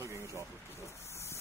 plugins off of the